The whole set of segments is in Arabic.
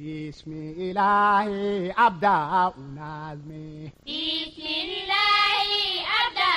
بسم إلهي أبدأ نظمي بسم الله أبدأ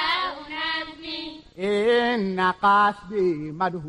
نظمي إن قصدي مده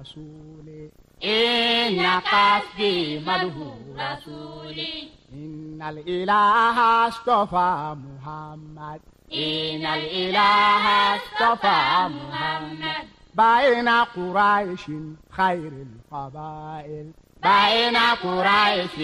رسولي إن قصدي مده رسولي إن الإله اصطفى محمد إن الإله اصطفى محمد بين قريش خير القبائل بين قريش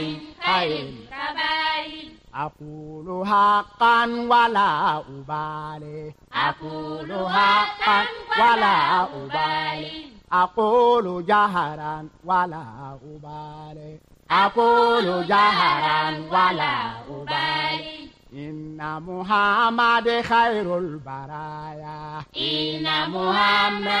خير القبائل أقول حقا ولا أبالي أقول حقا ولا أبالي أقول جهرا ولا أبالي أقول جهرا ولا أبالي إن محمد خير البرايا إن محمد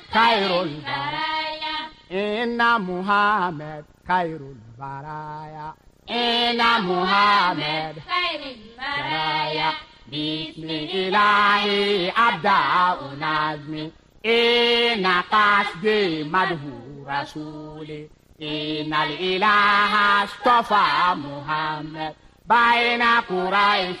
خير البرايا إن محمد خير البرايا. إن محمد. خير البرايا بسم إلهي أبدأ نظمي إن قصدي مده رسولي إن الإله اصطفى محمد. بين قريش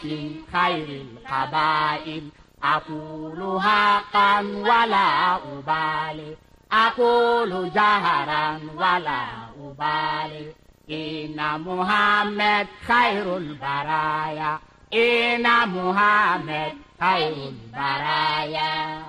خير القبائل. أقول حقا ولا أبالي. أقول جهرا ولا أبالي إن محمد خير البرايا إن محمد خير البرايا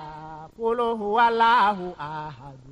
قل هو الله أحد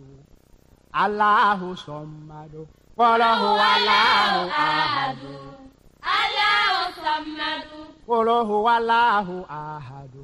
الله صمد قل هو الله أحد الله الصمد قل هو الله أحد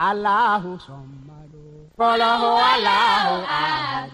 الله صمد قل هو الله أحد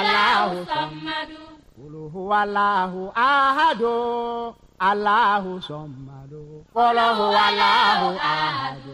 الله الصمد قل هو الله أحد الله صمد قل هو الله أحد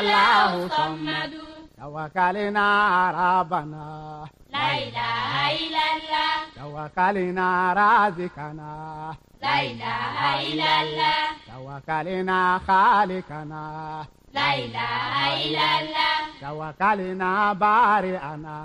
الله الصمد توكلنا ربنا لا إله إلا الله توكلنا رازقنا لا إله إلا الله توكلنا خالقنا لا إله إلا الله توكلنا بارئنا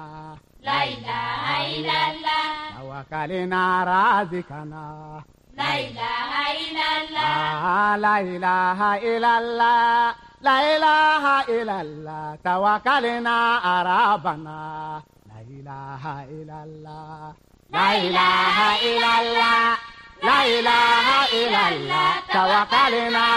لا إله إلا الله توكلنا رازقنا لا إله إلا الله لا إله إلا الله لا إله إلا الله توكلنا أرابنا لا إله إلا الله لا إله إلا الله لا إله إلا الله توكلنا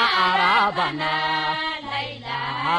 إله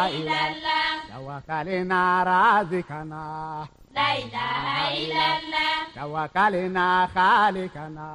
إلا الله. توكلنا رازقنا. لا إله إلا الله. توكلنا خالقنا.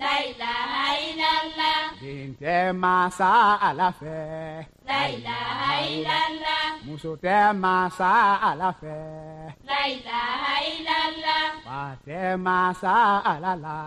لا إله إلا الله. بنت ما سأل فيه لا إله إلا الله muso tɛ masa ala fɛ لا إله إلا الله fa tɛ masa ala la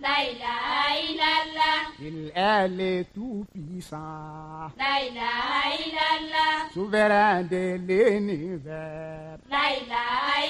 لا إله إلا الله il est le tout puissant لا إله إلا الله souverain de l'univers. لا إله إلا الله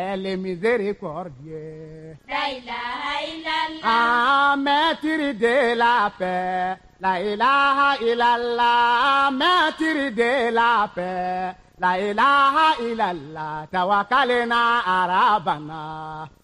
est le miséricordieux لا إله إلا الله ah maître de la paix la ilaha illallah maître de la paix la ilaha illallah tawakkalna arabana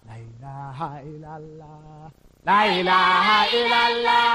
la ilaha illallah la ilaha illallah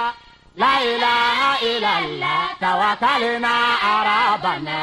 la ilaha illallah tawakkalna arabana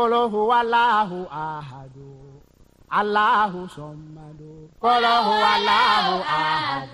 قل هو الله أحد الله صمد قل هو الله أحد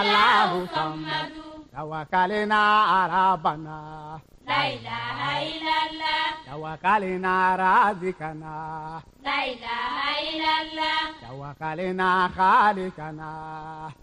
الله صمد توكلنا ربنا لا إله إلا الله توكلنا رازقنا لا إله إلا الله توكلنا خالقنا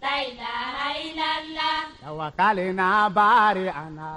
لا إله إلا الله توكلنا بارئنا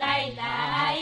لا إله إلا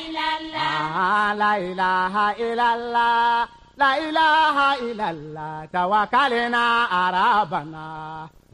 لا إله إلا الله لا إله إلا الله توكلنا أرابنا.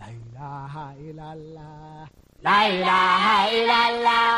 لا إله إلا الله لا إله إلا الله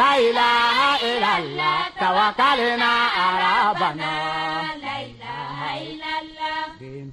لا إله إلا الله توكلنا أرابنا. لا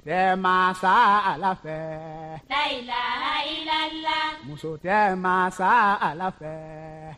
tɛ masa ala fɛ. Laila ilala. Muso tɛ masa ala fɛ.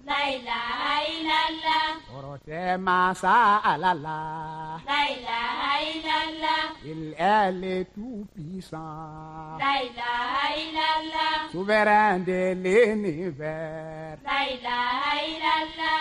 Laila ilala. Kɔrɔ tɛ masa ala la. Laila ilala. Elle est tout puissant. Laila ilala. Souverain de l'univers. Laila ilala.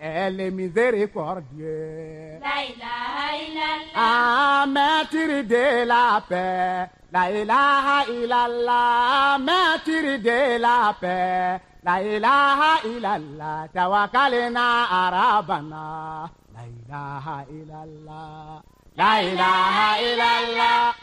Elle est miséricordieux. Laila ilala. Ah, maître de la paix, la ilaha illallah, maître de la paix, la ilaha illallah, tawakkalna arabana, la ilaha illallah, la ilaha illallah,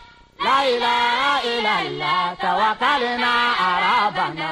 la ilaha illallah, tawakkalna arabana,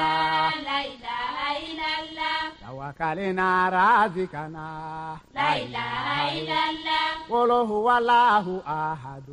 La ilaha illallah. tawakkalna razikana, La ilaha illallah. قل هو الله الله قل هو الله أحد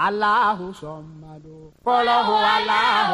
الله صمد قل هو الله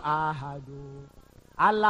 أحد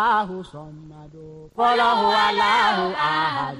الله صمد قل هو الله أحد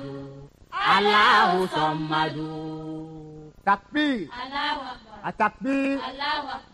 الله صمد تكبير Allahu Akbar. التكبير Allahu Akbar.